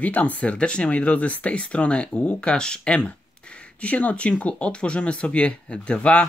Witam serdecznie moi drodzy, z tej strony Łukasz M. Dzisiaj na odcinku otworzymy sobie dwa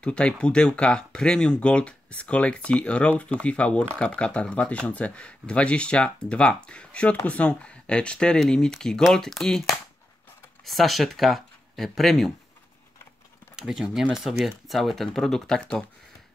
tutaj pudełka Premium Gold z kolekcji Road to FIFA World Cup Qatar 2022. W środku są e, cztery limitki Gold i saszetka e, Premium. Wyciągniemy sobie cały ten produkt, tak to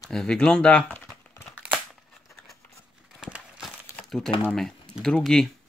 e, wygląda. Tutaj mamy drugi.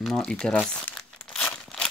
No i teraz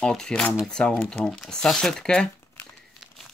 otwieramy całą tą saszetkę.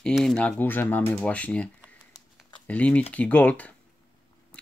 I na górze mamy właśnie limitki Gold.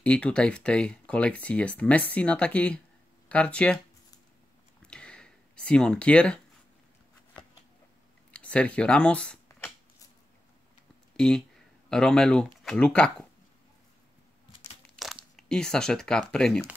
I tutaj w tej kolekcji jest Messi na takiej karcie. Simon Kier. Sergio Ramos. I Romelu Lukaku i saszetka premium.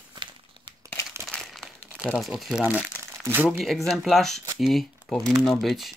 Teraz otwieramy drugi egzemplarz i powinno być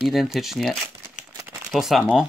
identycznie to samo.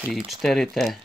Czyli 4 te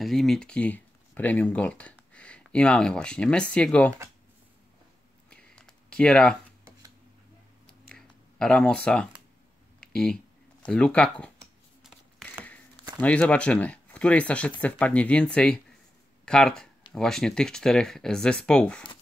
limitki Premium Gold. I mamy właśnie Messiego, Kiera, Ramosa i Lukaku. No i zobaczymy, której saszetce wpadnie więcej kart właśnie tych czterech zespołów.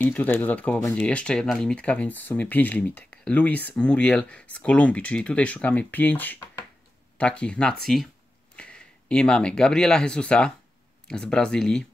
I tutaj dodatkowo będzie jeszcze jedna limitka, więc w sumie 5 limitek. Luis Muriel z Kolumbii, czyli tutaj szukamy 5 takich nacji. I mamy Gabriela Jesusa z Brazylii.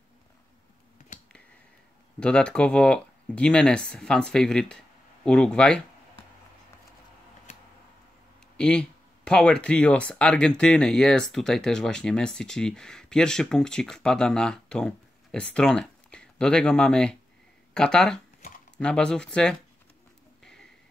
Dodatkowo Jimenez, fans favorite Uruguay i Power Trio z Argentyny. Jest tutaj też właśnie Messi, czyli pierwszy punkcik wpada na tą stronę. Do tego mamy Katar na bazówce.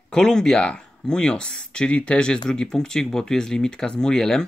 Kolumbia, Munoz, czyli też jest drugi punkcik, bo tu jest limitka z Murielem.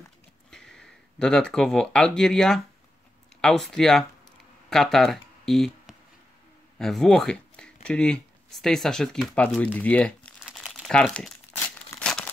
Dodatkowo Algieria, Austria, Katar i Włochy. Czyli z tej saszetki wpadły dwie karty.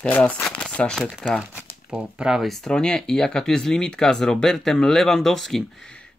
Teraz saszetka po prawej stronie i jaka tu jest limitka z Robertem Lewandowskim,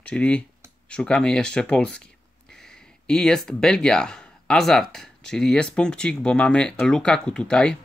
czyli szukamy jeszcze Polski. I jest Belgia, Azart, czyli jest punkcik, bo mamy Lukaku tutaj.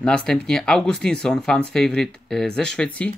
Następnie Augustinson, fans favorite e, ze Szwecji.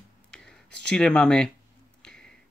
Z Chile mamy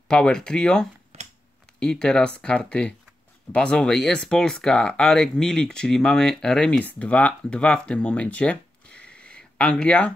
Power Trio. I teraz karty bazowe. Jest Polska, Arek Milik, czyli mamy remis 2-2 w tym momencie. Anglia,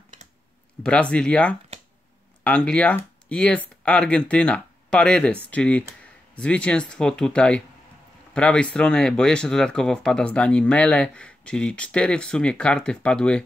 Brazylia, Anglia i jest Argentyna. Paredes, czyli zwycięstwo tutaj prawej strony, bo jeszcze dodatkowo wpada z Danii Mele, czyli cztery w sumie karty wpadły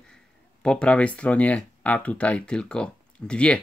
po prawej stronie, a tutaj tylko dwie.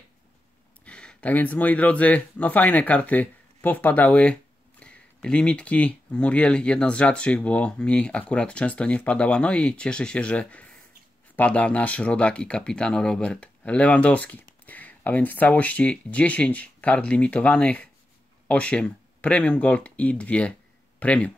Tak więc moi drodzy, no fajne karty powpadały. Limitki Muriel jedna z rzadszych, bo mi akurat często nie wpadała. No i cieszę się, że pada nasz rodak i kapitan Robert Lewandowski. A więc w całości 10 kart limitowanych, 8 Premium Gold i 2 Premium.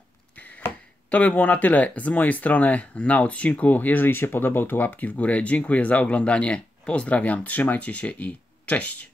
To by było na tyle z mojej strony na odcinku. Jeżeli się podobał, to łapki w górę. Dziękuję za oglądanie. Pozdrawiam, trzymajcie się i cześć.